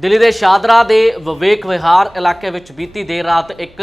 ਦਿੱਲੀ ਦੇ ਸ਼ਾਦਰਾ ਦੇ ਵਿਵੇਕ ਵਿਹਾਰ ਇਲਾਕੇ ਵਿੱਚ ਬੀਤੀ ਦੇਰ ਰਾਤ ਇੱਕ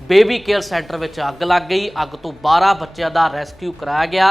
ਬੇਬੀ ਕੇਅਰ ਸੈਂਟਰ ਵਿੱਚ ਅੱਗ ਲੱਗ ਗਈ। ਅੱਗ ਤੋਂ 12 ਬੱਚਿਆਂ ਦਾ ਰੈਸਕਿਊ ਕਰਾਇਆ ਗਿਆ।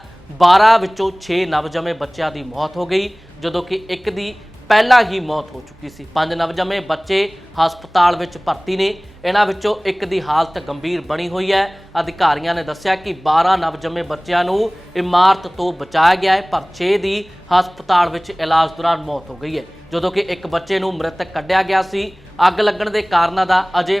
12 ਵਿੱਚੋਂ 6 ਨਵਜੰਮੇ ਬੱਚਿਆਂ ਦੀ ਮੌਤ ਹੋ ਗਈ, ਜਦੋਂ ਕਿ ਇੱਕ ਦੀ ਪਹਿਲਾਂ ਹੀ ਮੌਤ ਹੋ ਚੁੱਕੀ ਸੀ। ਪੰਜ ਨਵਜੰਮੇ ਬੱਚੇ ਹਸਪਤਾਲ ਵਿੱਚ ਭਰਤੀ ਨੇ। ਇਹਨਾਂ ਵਿੱਚੋਂ ਇੱਕ ਦੀ ਹਾਲਤ ਗੰਭੀਰ ਬਣੀ ਹੋਈ ਹੈ। ਅਧਿਕਾਰੀਆਂ ਨੇ ਦੱਸਿਆ ਕਿ 12 ਨਵਜੰਮੇ ਬੱਚਿਆਂ ਨੂੰ ਇਮਾਰਤ ਤੋਂ ਬਚਾਇਆ ਗਿਆ ਹੈ, ਪਰ 6 ਦੀ ਹਸਪਤਾਲ ਵਿੱਚ ਇਲਾਜ ਦੌਰਾਨ ਮੌਤ ਹੋ ਗਈ ਹੈ। ਜਦੋਂ ਕਿ ਇੱਕ ਬੱਚੇ ਨੂੰ ਮ੍ਰਿਤਕ ਕੱਢਿਆ ਗਿਆ ਸੀ, ਅੱਗ ਲੱਗਣ ਦੇ ਕਾਰਨਾਂ ਦਾ ਅਜੇ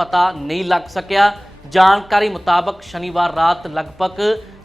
ਪਤਾ ਨਹੀਂ ਲੱਗ ਸਕਿਆ। ਜਾਣਕਾਰੀ ਮੁਤਾਬਕ ਸ਼ਨੀਵਾਰ ਰਾਤ ਲਗਭਗ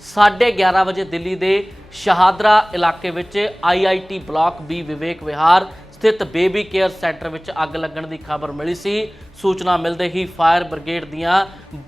11:30 ਵਜੇ ਦਿੱਲੀ ਦੇ ਸ਼ਹਾਦਰਾ ਇਲਾਕੇ ਵਿੱਚ ਆਈਆਈਟੀ ਬਲਾਕ ਬੀ ਵਿਵੇਕ ਵਿਹਾਰ ਸਥਿਤ ਬੇਬੀ ਕੇਅਰ ਸੈਂਟਰ ਵਿੱਚ ਅੱਗ ਲੱਗਣ ਦੀ ਖਬਰ ਮਿਲੀ ਸੀ। ਸੂਚਨਾ ਮਿਲਦੇ ਹੀ ਫਾਇਰ ਬ੍ਰਿਗੇਡ ਦੀਆਂ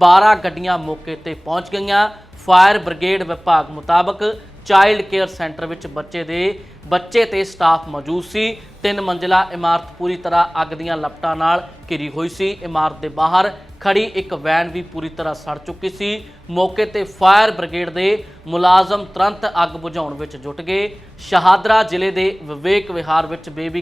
12 ਗੱਡੀਆਂ ਮੌਕੇ ਤੇ ਪਹੁੰਚ ਗਈਆਂ। ਫਾਇਰ ਬ੍ਰਿਗੇਡ ਵਿਭਾਗ ਮੁਤਾਬਕ ਚਾਈਲਡ ਕੇਅਰ ਸੈਂਟਰ ਵਿੱਚ ਬੱਚੇ ਦੇ, ਬੱਚੇ ਤੇ ਸਟਾਫ ਮੌਜੂਦ ਸੀ। ਤਿੰਨ ਮੰਜ਼ਿਲਾ ਇਮਾਰਤ ਪੂਰੀ ਤਰ੍ਹਾਂ ਅੱਗ ਦੀਆਂ ਲਪਟਾਂ ਨਾਲ ਘਿਰੀ ਹੋਈ ਸੀ। ਇਮਾਰਤ ਦੇ ਬਾਹਰ ਖੜੀ ਇੱਕ ਵੈਨ ਵੀ ਪੂਰੀ ਤਰ੍ਹਾਂ ਸੜ ਚੁੱਕੀ ਸੀ। ਮੌਕੇ ਤੇ ਫਾਇਰ ਬ੍ਰਿਗੇਡ ਦੇ ਮੁਲਾਜ਼ਮ ਤੁਰੰਤ ਅੱਗ ਬੁਝਾਉਣ ਵਿੱਚ ਜੁਟ ਗਏ। ਸ਼ਹਾਦਰਾ ਜ਼ਿਲ੍ਹੇ ਦੇ ਵਿਵੇਕ ਵਿਹਾਰ ਵਿੱਚ ਬੇਬੀ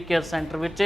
ਕੇਅਰ ਸੈਂਟਰ ਵਿੱਚ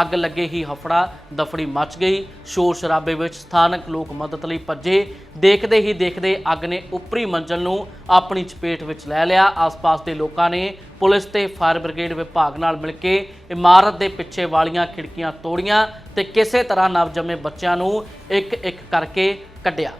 ਅੱਗ ਲੱਗੇ ਹੀ ਹਫੜਾ ਦਫੜੀ ਮਚ ਗਈ। ਸ਼ੋਰ ਸ਼ਰਾਬੇ ਵਿੱਚ ਸਥਾਨਕ ਲੋਕ ਮਦਦ ਲਈ ਭੱਜੇ, ਦੇਖਦੇ ਹੀ ਦੇਖਦੇ ਅੱਗ ਨੇ ਉੱਪਰੀ ਮੰਜ਼ਲ ਨੂੰ ਆਪਣੀ ਚਪੇਟ ਵਿੱਚ ਲੈ ਲਿਆ। ਆਸ-ਪਾਸ ਦੇ ਲੋਕਾਂ ਨੇ ਪੁਲਿਸ ਤੇ ਫਾਇਰ ਬ੍ਰਿਗੇਡ ਵਿਭਾਗ ਨਾਲ ਮਿਲ ਕੇ ਇਮਾਰਤ ਦੇ ਪਿੱਛੇ ਵਾਲੀਆਂ ਖਿੜਕੀਆਂ ਤੋੜੀਆਂ ਤੇ ਕਿਸੇ ਤਰ੍ਹਾਂ ਨਵਜੰਮੇ ਬੱਚਿਆਂ ਨੂੰ ਇੱਕ ਇੱਕ ਕਰਕੇ ਕੱਢਿਆ।